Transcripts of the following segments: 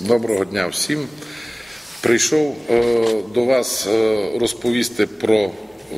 Доброго дня всім. Прийшов е, до вас е, розповісти про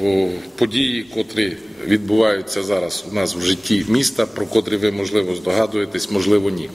е, події, котрі відбуваються зараз у нас в житті міста, про котрі ви, можливо, здогадуєтесь, можливо, ні.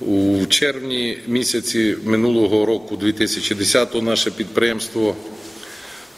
У червні місяці минулого року, 2010-го, наше підприємство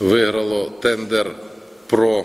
виграло тендер про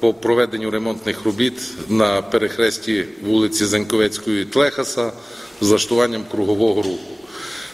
по проведенню ремонтних робіт на перехресті вулиці Заньковецької Тлехаса з влаштуванням кругового руху.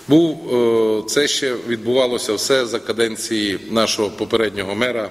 Був е, це ще відбувалося все за каденції нашого попереднього мера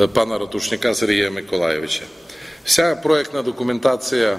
е, пана Ратушняка Сергія Миколаєвича. Вся проектна документація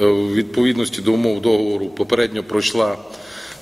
е, в відповідності до умов договору попередньо пройшла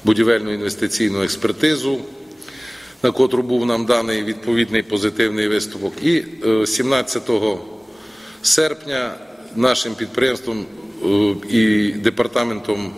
будівельну інвестиційну експертизу на котру був нам даний відповідний позитивний висновок. І е, 17 серпня нашим підприємством і департаментом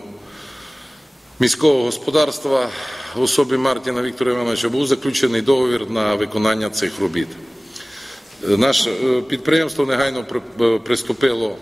міського господарства в особі Мартіна Віктора Івановича був заключений договір на виконання цих робіт. Е, Наше підприємство негайно е, приступило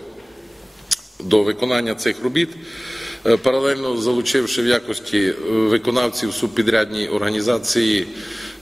до виконання цих робіт, е, паралельно залучивши в якості виконавців субпідрядні організації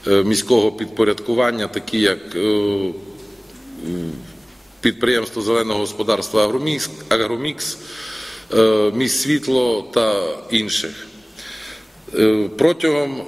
міського підпорядкування, такі як підприємство зеленого господарства «Агромікс», міст світло та інших. Е, Протягом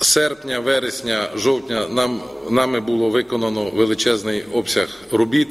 серпня, вересня, жовтня нам, нами було виконано величезний обсяг робіт.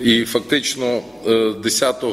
І фактично е, 10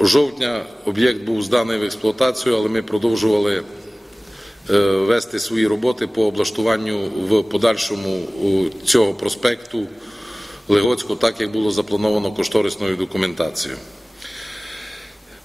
жовтня об'єкт був зданий в експлуатацію, але ми продовжували е, вести свої роботи по облаштуванню в подальшому цього проспекту Легоцького, так як було заплановано кошторисною документацією.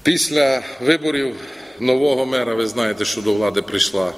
Після виборів нового мера, ви знаєте, що до влади прийшла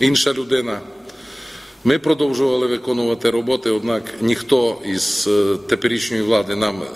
інша людина. Ми продовжували виконувати роботи, однак ніхто із е, теперішньої влади нам е,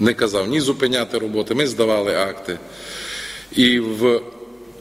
не казав ні зупиняти роботи. Ми здавали акти. І в...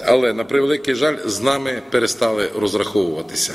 Але на превеликий жаль, з нами перестали розраховуватися.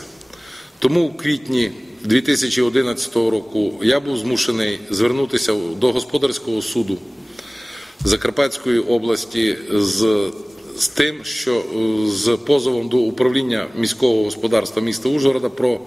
Тому в квітні 2011 року я був змушений звернутися до господарського суду Закарпатської області з, з тим, що е, з позовом до управління міського господарства міста Ужгорода про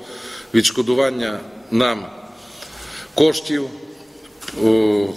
відшкодування нам коштів е,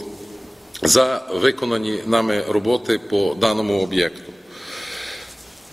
за виконані нами роботи по даному об'єкту.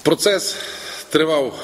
Процес тривав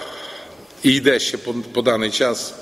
і йде ще по, по даний час.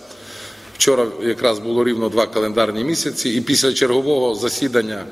Вчора якраз було рівно два календарні місяці, і після чергового засідання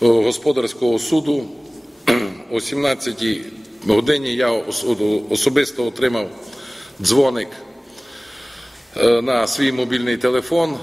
господарського суду. О 17-й годині я особисто отримав дзвоник е, на свій мобільний телефон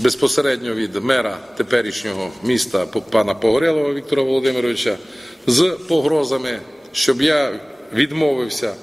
безпосередньо від мера теперішнього міста пана Погорелова Віктора Володимировича з погрозами, щоб я відмовився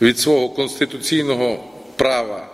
від свого конституційного права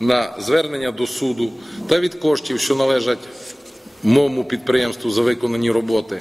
на звернення до суду та від коштів, що належать моєму підприємству за виконані роботи,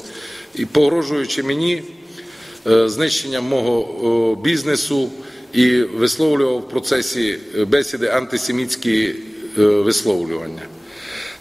і погрожуючи мені е, знищенням мого бізнесу і висловлював в процесі е, бесіди антисемітські е, висловлювання.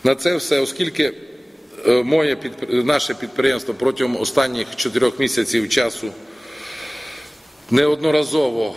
На це все, оскільки моє наше підприємство протягом останніх чотирьох місяців часу неодноразово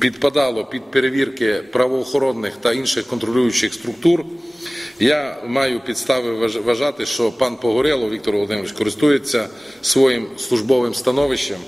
підпадало під перевірки правоохоронних та інших контролюючих структур, я маю підстави вважати, що пан Погорелов Віктор Володимирович користується своїм службовим становищем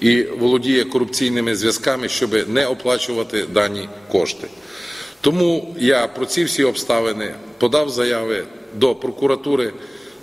і володіє корупційними зв'язками, щоб не оплачувати дані кошти. Тому я про ці всі обставини подав заяви до прокуратури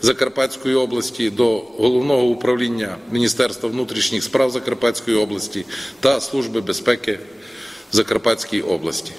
Закарпатської області, до головного управління Міністерства внутрішніх справ Закарпатської області та Служби безпеки Закарпатської області.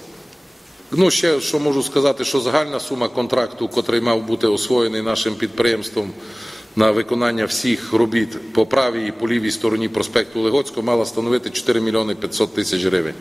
Ну, ще що можу сказати, що загальна сума контракту, котрий мав бути освоєний нашим підприємством на виконання всіх робіт по правій і по лівій стороні проспекту Легоцького, мала становити 4 мільйони 500 тисяч гривень.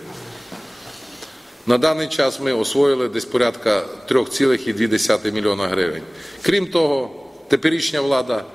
На даний час ми освоїли десь порядка 3,2 мільйона гривень. Крім того, теперішня влада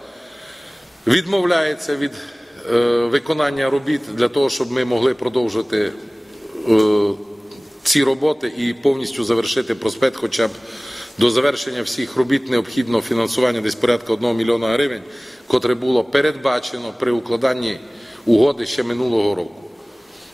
відмовляється від е, виконання робіт для того, щоб ми могли продовжити е, ці роботи і повністю завершити проспект, хоча б до завершення всіх робіт необхідно фінансування десь порядка 1 мільйона гривень, котре було передбачено при укладанні угоди ще минулого року.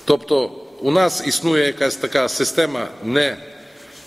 Тобто у нас існує якась така система не,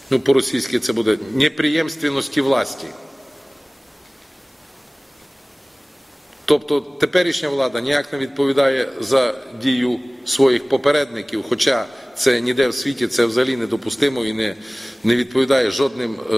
ну по-російськи це буде неприємственності власті. Тобто теперішня влада ніяк не відповідає за дію своїх попередників, хоча це ніде в світі це взагалі недопустимо і не, не відповідає жодним е,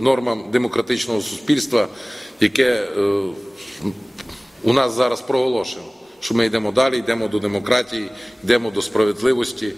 нормам демократичного суспільства, яке е, у нас зараз проголошено. Що ми йдемо далі, йдемо до демократії, йдемо до справедливості.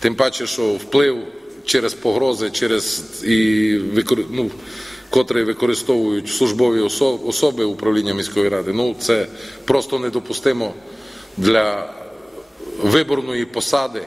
Тим паче, що вплив через погрози, через і ну, котрі використовують службові особи управління міської ради, ну це просто недопустимо для виборної посади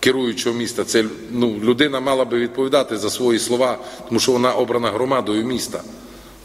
керуючого міста. Це ну, людина мала би відповідати за свої слова, тому що вона обрана громадою міста.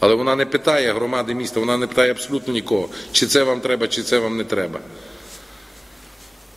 Але вона не питає громади міста, вона не питає абсолютно нікого, чи це вам треба, чи це вам не треба.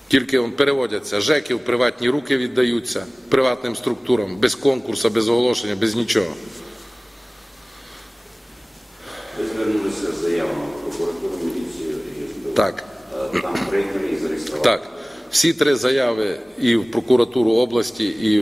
Тільки он, переводяться, ЖЕКи в приватні руки віддаються приватним структурам, без конкурсу, без оголошення, без нічого. Ви звернулися з заявами в прокуратуру, міліцію і. Так. Е, Там прийняли і зареєстрували. Так, всі три заяви і в прокуратуру області, і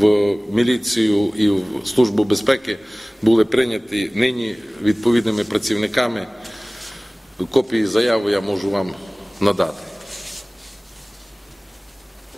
в міліцію, і в службу безпеки були прийняті нині відповідними працівниками. Копії заяви я можу вам надати.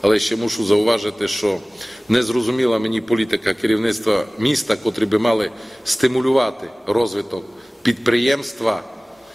Але ще мушу зауважити, що незрозуміла мені політика керівництва міста, котрі би мали стимулювати розвиток підприємства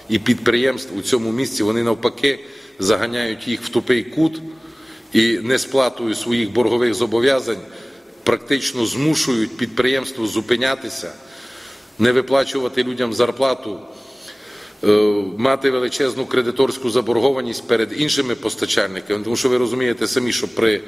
і підприємств у цьому місці. Вони навпаки заганяють їх в тупий кут і несплатою своїх боргових зобов'язань практично змушують підприємство зупинятися, не виплачувати людям зарплату е, мати величезну кредиторську заборгованість перед іншими постачальниками, тому що ви розумієте самі, що при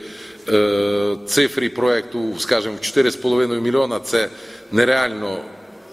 е, цифрі проекту, скажімо, в 4,5 мільйона це нереально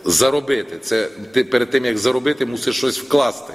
заробити. Це ти перед тим як заробити, мусиш щось вкласти.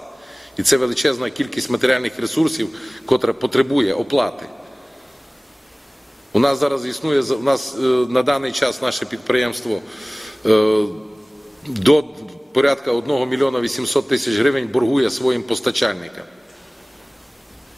І це величезна кількість матеріальних ресурсів, котра потребує оплати. У нас зараз існує у нас е, на даний час наше підприємство е, до порядка 1 мільйона 800 тисяч гривень боргує своїм постачальникам.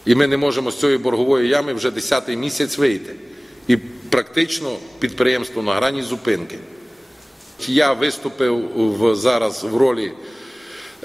І ми не можемо з цієї боргової ями вже 10-й місяць вийти. І практично підприємство на грані зупинки. Я виступив в, зараз в ролі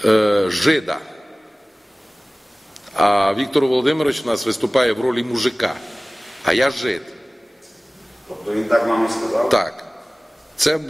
е, жида, а Віктор Володимирович у нас виступає в ролі мужика. А я жид. Тобто він так вам і сказав? Так. Це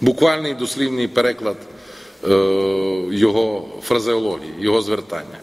буквальний дослівний переклад е, його фразеології, його звертання.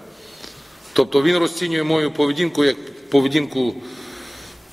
Тобто він розцінює мою поведінку як поведінку,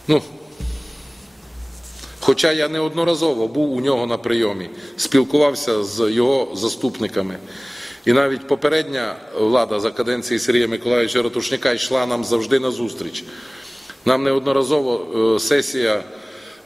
ну, хоча я неодноразово був у нього на прийомі, спілкувався з його заступниками. І навіть попередня влада за каденції Сергія Миколаївича Ратушняка йшла нам завжди на зустріч. Нам неодноразово е, сесія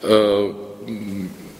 е,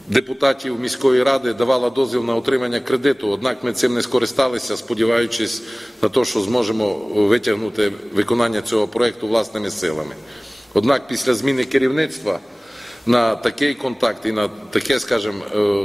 депутатів міської ради давала дозвіл на отримання кредиту, однак ми цим не скористалися, сподіваючись на те, що зможемо витягнути виконання цього проекту власними силами. Однак після зміни керівництва на такий контакт і на таке, скажімо, е,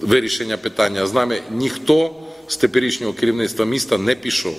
вирішення питання з нами ніхто з теперішнього керівництва міста не пішов.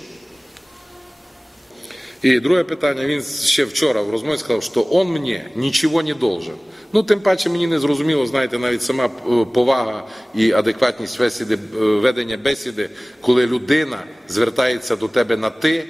І друге питання, він ще вчора в розмові сказав, що он мені нічого не должен. Ну, тим паче мені не зрозуміло, знаєте, навіть сама е, повага і адекватність бесіди, е, ведення бесіди, коли людина звертається до тебе на ти,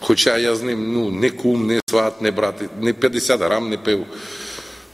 хоча я з ним ну, не кум, не сват, не брат, не 50 грам не пив.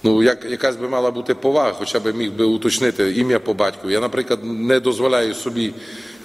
Ну, як, якась би мала бути повага, хоча б міг би уточнити ім'я по батьку. Я, наприклад, не дозволяю собі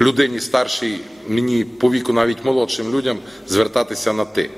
людині старшій, мені по віку навіть молодшим людям звертатися на ти.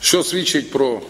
Що свідчить про,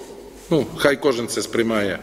ну, хай кожен це сприймає